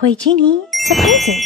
Toy Genie Surprises.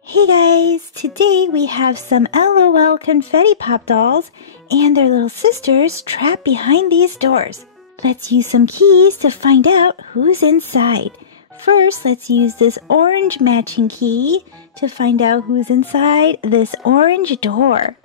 Hey guys, today we have some LOL confetti pop dolls and their little sisters trapped behind these doors. Let's use some keys to find out who's inside. First, let's use this orange matching key to find out who's inside this orange door.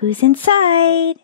Who's inside?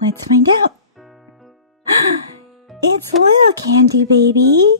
Let's find out. It's little Candy Baby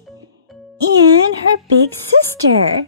and her big sister.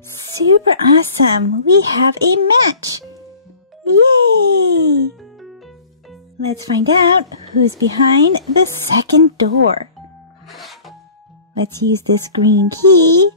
Super awesome. We have a match. Yay! Let's find out who's behind the second door. Let's use this green key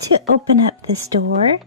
to open up this door.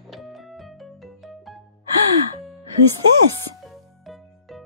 who's this?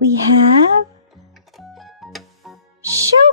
We have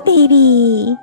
Baby.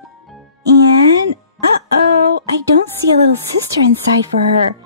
And, uh-oh, I don't see a little sister inside for her.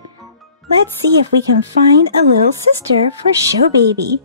Let's see if we can find a little sister for Show Baby.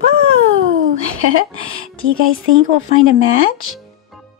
Whoa! Do you guys think we'll find a match?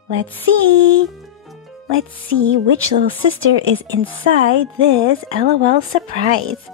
Let's see. Let's see which little sister is inside this LOL surprise.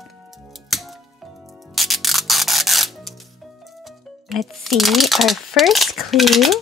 Let's see our first clue.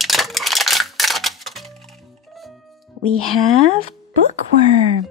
We have bookworm.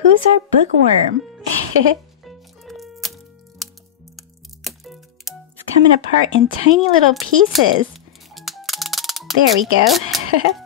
Who's our bookworm? it's coming apart in tiny little pieces. There we go.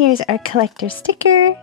Here's our collector sticker.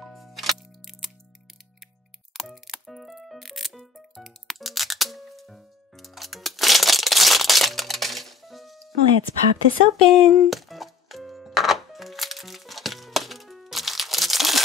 Let's pop this open.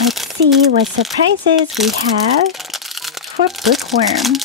Let's see what surprises we have for Bookworm.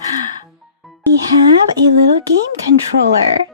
We have a little game controller.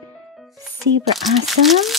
Super awesome.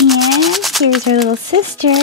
And here's our little sister.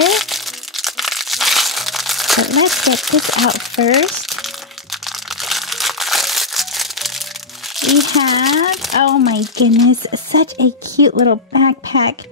But let's get this out first. We have, oh my goodness, such a cute little backpack.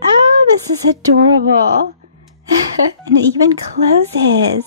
Oh, this is adorable. and it even closes.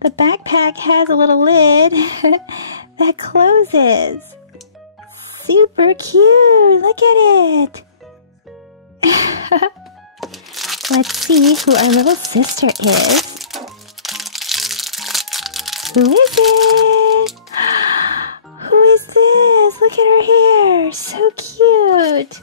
The backpack has a little lid that closes. Super cute. Look at it. Let's see who our little sister is. Who is it? Who is this? Look at her hair. So cute.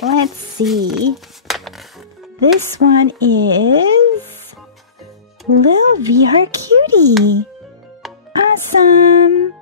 Let's see. This one is Lil VR Cutie. Awesome.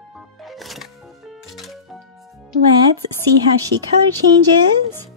Let's see how she color changes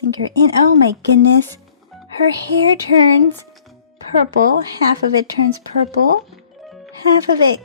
sink her in. Oh my goodness. Her hair turns purple. Half of it turns purple. Half of it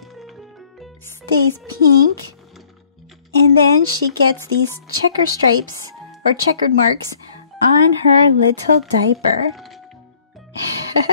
stays pink. And then she gets these checker stripes or checkered marks on her little diaper.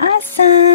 awesome!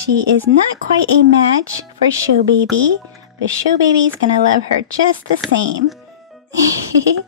She is not quite a match for Show Baby, but Show Baby's gonna love her just the same.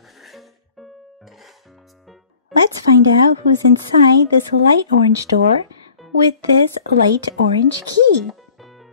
Let's find out who's inside this light orange door with this light orange key.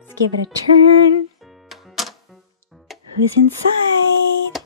Let's give it a turn. Who's inside?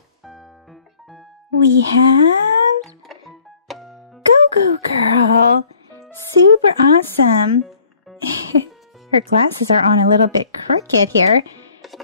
We have Go Go Girl. Super awesome. Her glasses are on a little bit crooked here.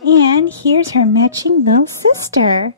And here's her matching little sister.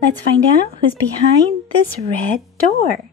Let's find out who's behind this red door.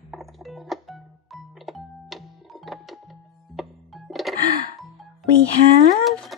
We have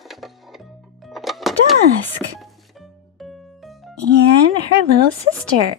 Dusk and her little sister.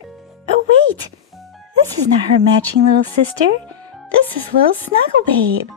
This is not her matching little sister. This is little Snuggle Babe.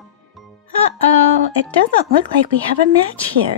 Uh-oh, it doesn't look like we have a match here.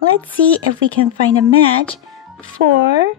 Let's see if we can find a match for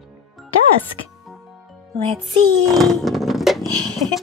dusk. Let's see.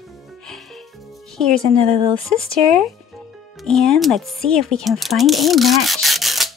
Here's another little sister. And let's see if we can find a match.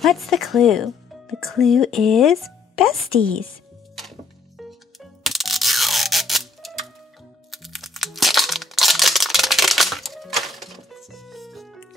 What's the clue? The clue is besties.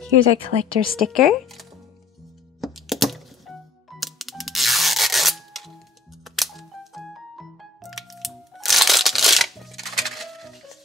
Here's our collector sticker.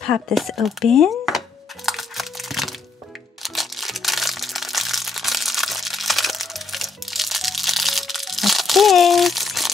Pop this open.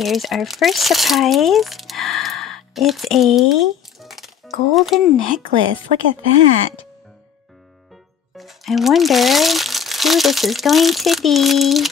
Here's our first surprise. It's a golden necklace. Look at that. I wonder who this is going to be.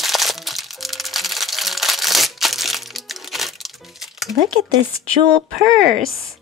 Look at this jewel purse.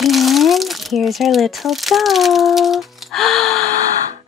And here's our little doll. Oh,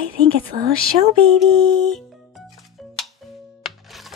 I think it's little show baby.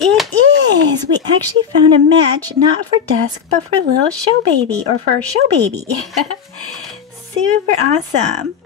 It is! We actually found a match not for Dusk, but for little show baby, or for show baby. Super awesome!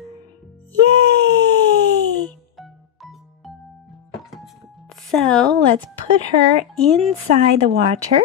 Yay! So let's put her inside the water.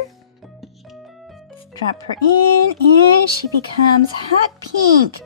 Let's drop her in, and she becomes hot pink.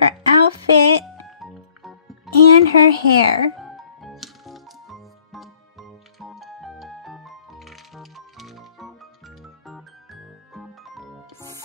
Her outfit and her hair.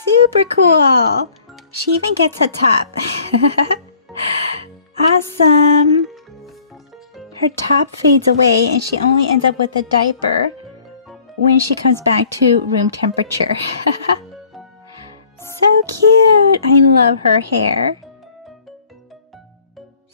Super cool. She even gets a top. awesome. Her top fades away and she only ends up with a diaper when she comes back to room temperature. so cute. I love her hair.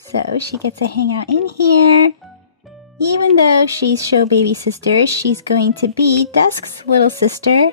So she gets to hang out in here. Even though she's show baby sister, she's going to be Dusk's little sister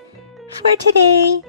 for today.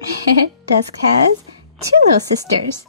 Dusk has two little sisters.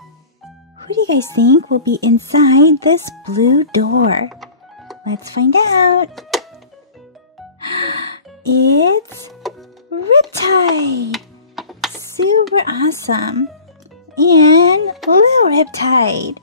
Who do you guys think will be inside this blue door? Let's find out. It's Riptide. Super awesome. And little Riptide.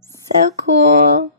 So cool.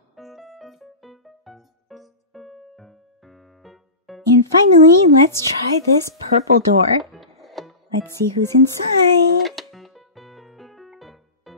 And finally, let's try this purple door. Let's see who's inside.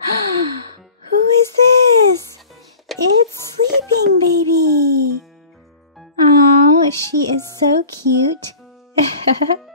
Who is this? It's Sleeping Baby. Oh, she is so cute.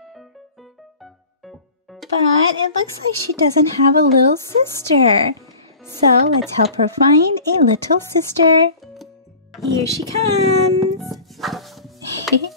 but it looks like she doesn't have a little sister. So let's help her find a little sister. Here she comes.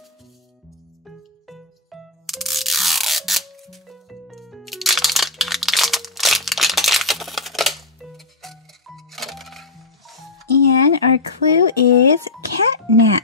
And our clue is catnap.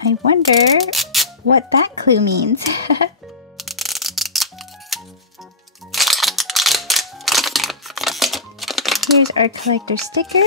I wonder what that clue means. Here's our collector sticker.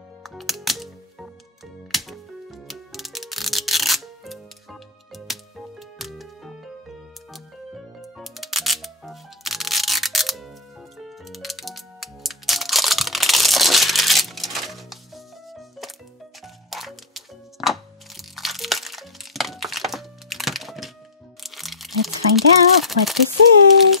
What this is.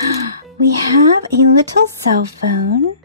We have a little cell phone.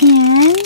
And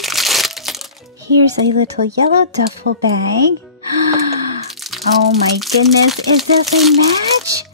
here's a little yellow duffel bag. Oh my goodness, is this a match?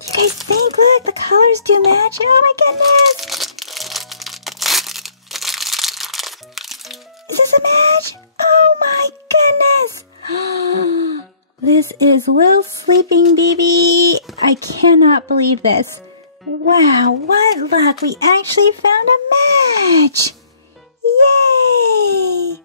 Do you guys think? Look, the colors do match. Oh my goodness. Is this a match? Oh my goodness! this is Lil Sleeping Baby. I cannot believe this. Wow, what luck! We actually found a match! Yay!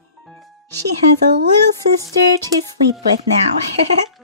She has a little sister to sleep with now.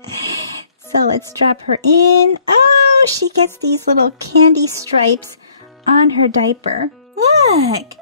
so let's drop her in. Oh, she gets these little candy stripes on her diaper. Look!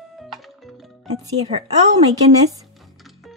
Let's see if her... Oh my goodness!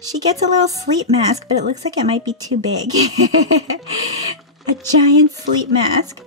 She gets a little sleep mask, but it looks like it might be too big. a giant sleep mask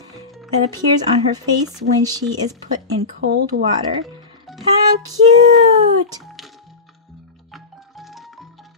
that appears on her face when she is put in cold water. How cute!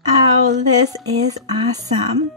Oh, this is awesome.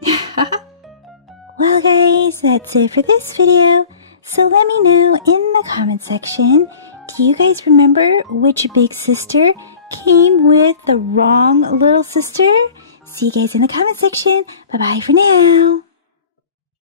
well guys, that's it for this video. So let me know in the comment section, do you guys remember which big sister came with the wrong little sister? See you guys in the comment section. Bye-bye for now.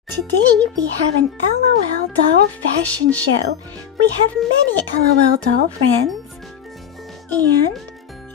Today we have an LOL doll fashion show. We have many LOL doll friends. And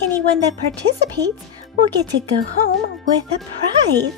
anyone that participates will get to go home with a prize.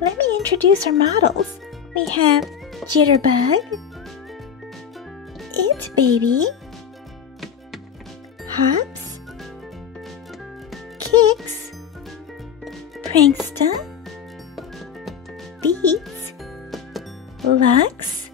Let me introduce our models. We have Jitterbug, It Baby, Hops, Kicks, Pranksta, Beats, Lux,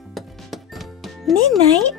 Midnight.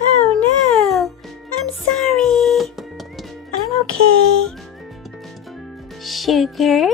Oh no, I'm sorry. I'm okay. Sugar,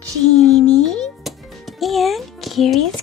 Genie, and Curious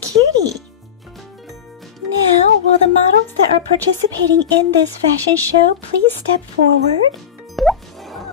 that are participating in this fashion show please step forward?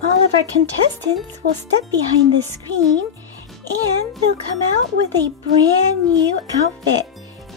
All of our contestants will step behind the screen and they'll come out with a brand new outfit.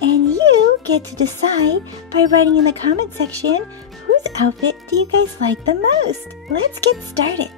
And you get to decide by writing in the comment section whose outfit do you guys like the most. Let's get started.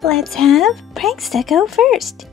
Let's have Pranksta go first.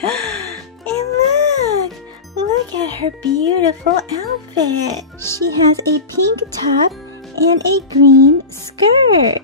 and look, look at her beautiful outfit. She has a pink top and a green skirt.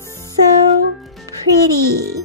So pretty.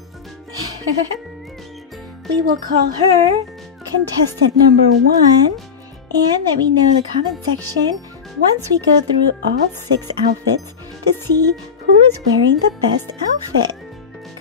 we will call her contestant number one and let me know in the comment section once we go through all six outfits to see who is wearing the best outfit.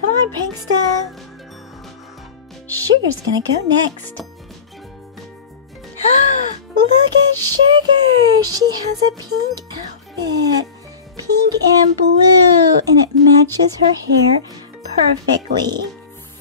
Come on, Pranksta. Sugar's gonna go next. Look at Sugar! She has a pink outfit. Pink and blue, and it matches her hair perfectly.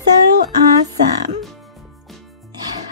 So awesome.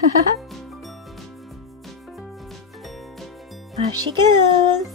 Off she goes.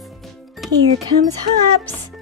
Here comes Hops.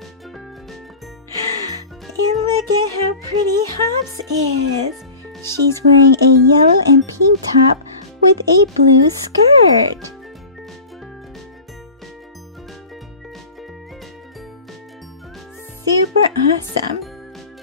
And look at how pretty Hops is. She's wearing a yellow and pink top with a blue skirt. Super awesome.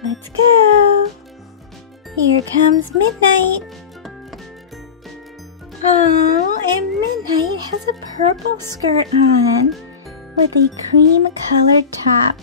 Let's go. Here comes Midnight. Oh, and Midnight has a purple skirt on with a cream colored top.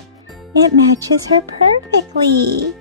It matches her perfectly.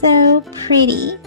So pretty.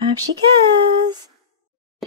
Off she goes.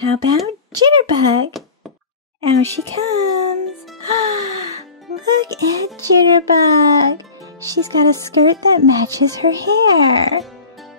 How about Jitterbug? Out she comes. Look at Jitterbug. She's got a skirt that matches her hair.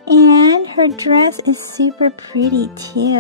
And her dress is super pretty too.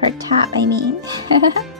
Her top, I mean.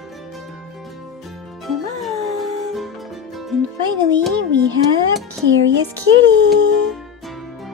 finally, we have Curious Cutie.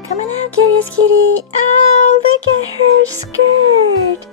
Come on out, Curious Cutie. Oh, look at her skirt.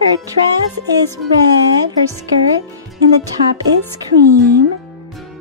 Her dress is red, her skirt, and the top is cream.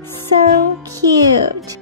So cute.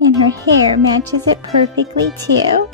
And her hair matches it perfectly too.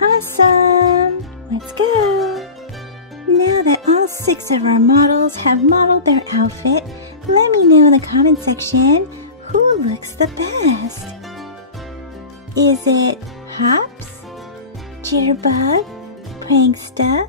Awesome! Let's go! Now that all six of our models have modeled their outfit, let me know in the comment section who looks the best. Is it Hops, Jitterbug, Pranksta,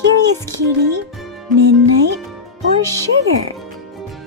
Curious Cutie, Midnight, or Sugar.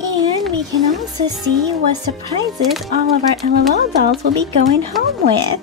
And we can also see what surprises all of our LOL dolls will be going home with.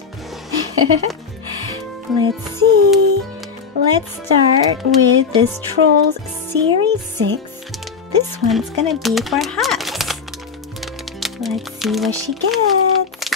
Let's see. Let's start with this Trolls Series 6. This one's gonna be for Hops. Let's see what she gets.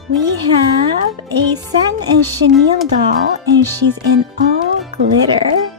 we have a Satin and Chenille doll, and she's in all glitter.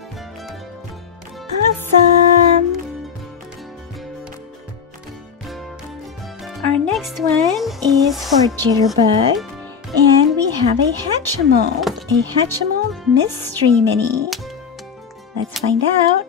Awesome! Our next one is for Jitterbug, and have a Hatchimal, a Hatchimal Mystery Mini. Let's find out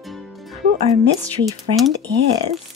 who our mystery friend is.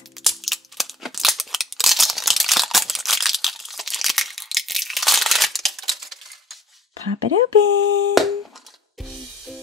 Pop it open.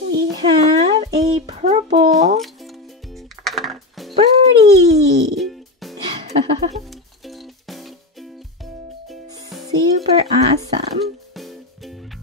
We have a purple birdie. Super awesome.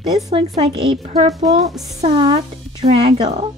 This looks like a purple soft draggle.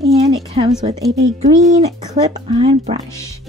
And it comes with a, a green clip-on brush.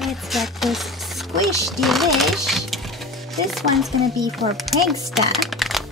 Let's get this squish delish. This one's gonna be for Pranksta.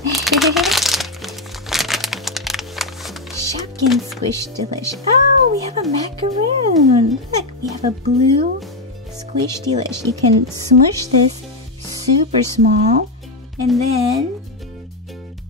Shopkin Squish Delish. Oh, we have a macaroon. Look, we have a blue Squish Delish. You can smush this super small and then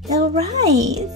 they'll rise.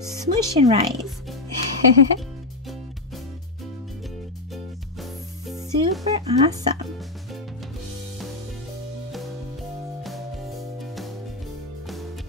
Smush and rise. super awesome.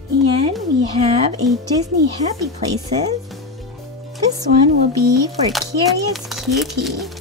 And we have a Disney Happy Places. This one will be for Curious Cutie.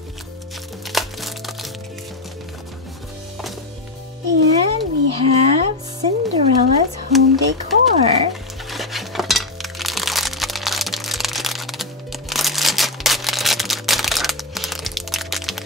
Decor.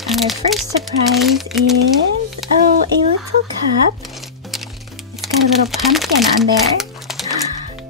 Our first surprise is, oh, a little cup. It's got a little pumpkin on there.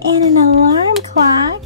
And an alarm clock.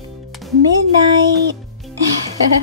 Midnight. and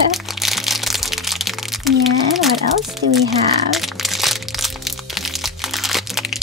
what else do we have?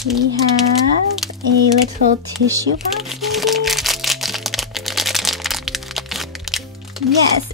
We have a little tissue box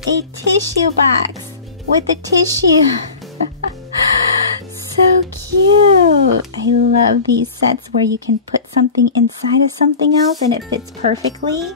a tissue box with a tissue. so cute. I love these sets where you can put something inside of something else and it fits perfectly.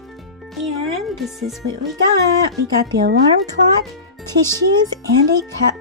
And this is what we got. We got the alarm clock, tissues, and a cup.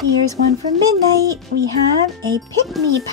Here's one for midnight. We have a Pikmi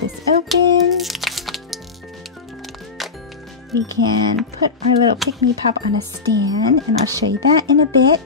this open. We can put our little Pikmi Pop on a stand, and I'll show you that in a bit.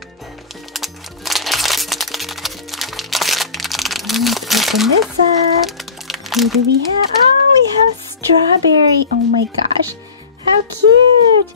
Let's open this up. Who do we have? Oh, we have strawberry. Oh my gosh. How cute.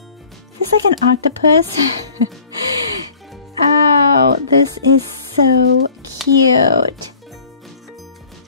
Is this like an octopus? oh, this is so cute.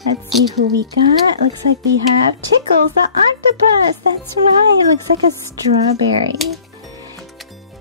Let's see who we got. Looks like we have Tickles the octopus. That's right. Looks like a strawberry.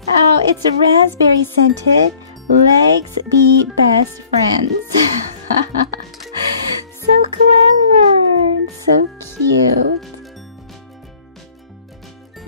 Oh, it's raspberry scented. Legs be best friends. so clever. So cute.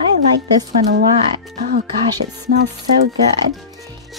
I like this one a lot. Oh gosh, it smells so good.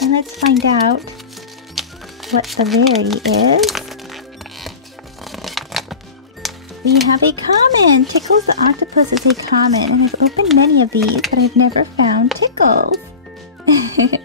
And let's find out what the rarity is. We have a common. Tickles the octopus is a common, and I've opened many of these, but I've never found Tickles.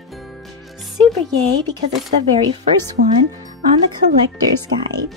Super yay, because it's the very first one on the collector's guide.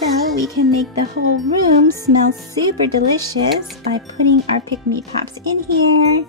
So we can make the whole room smell super delicious by putting our Pikmi Pops in here.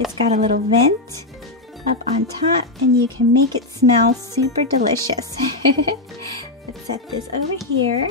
It's got a little vent, up on top and you can make it smell super delicious. let's set this over here.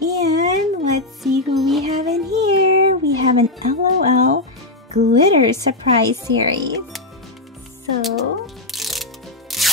And let's see who we have in here. We have an LOL glitter surprise series. So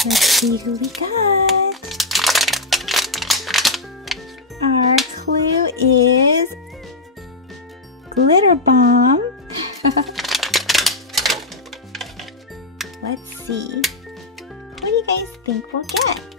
let's see who we got. Our clue is glitter bomb. let's see. What do you guys think we'll get?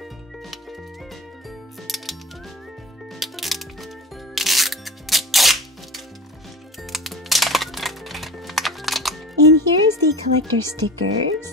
Collector stickers.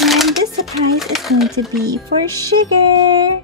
And this surprise is going to be for Sugar.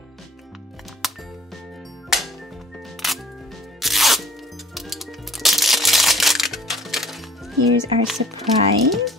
Here's our surprise.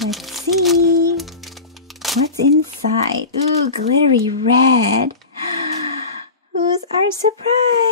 Let's see. What's inside? Ooh, glittery red. Who's our surprise?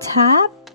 Top.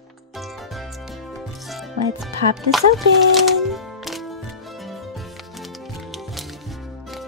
Let's pop this open.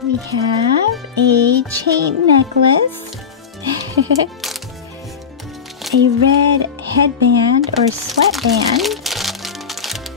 We have a chain necklace, a red headband or sweatband,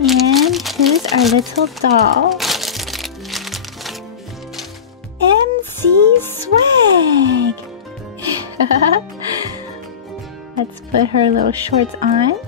and who's our little doll? MC Swag! Let's put her little shorts on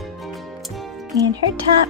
and her top.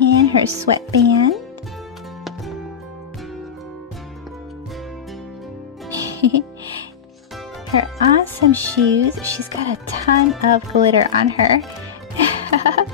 and her sweatband. her awesome shoes. She's got a ton of glitter on her.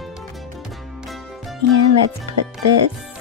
and let's put this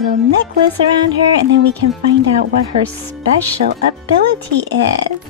little necklace around her and then we can find out what her special ability is.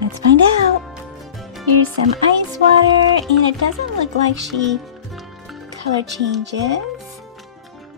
Let's find out. Here's some ice water, and it doesn't look like she color changes.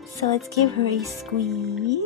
So let's give her a squeeze.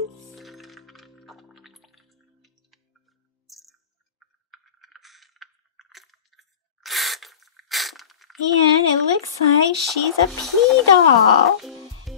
And it looks like she's a pea doll.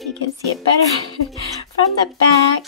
you can see it better from the back.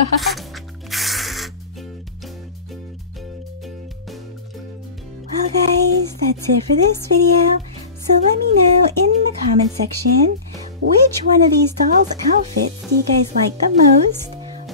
well guys, that's it for this video. So let me know in the comment section which one of these dolls' outfits do you guys like the most?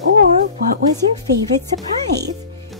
Or what was your favorite surprise?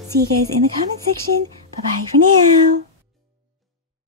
See you guys in the comment section. Bye-bye for now.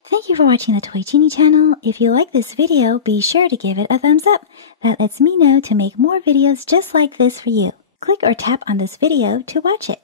Thank you for watching the Toy Genie channel. If you like this video, be sure to give it a thumbs up. That lets me know to make more videos just like this for you. Click or tap on this video to watch it.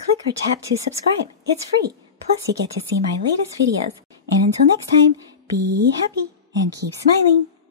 Click or tap to subscribe. It's free. Plus you get to see my latest videos. And until next time, be happy and keep smiling.